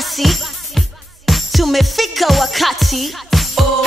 basi tumefika wakati oh.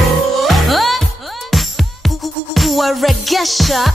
kuwaregesha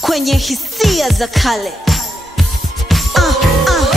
kwenye hisia za kale uh, uh.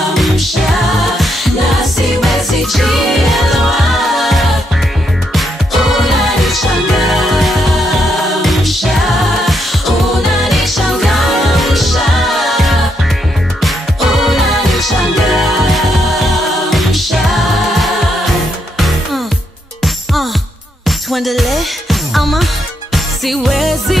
siwezi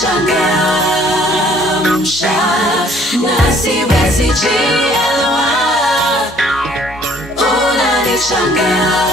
shamsha nasi wezi chi elwa unani shamsha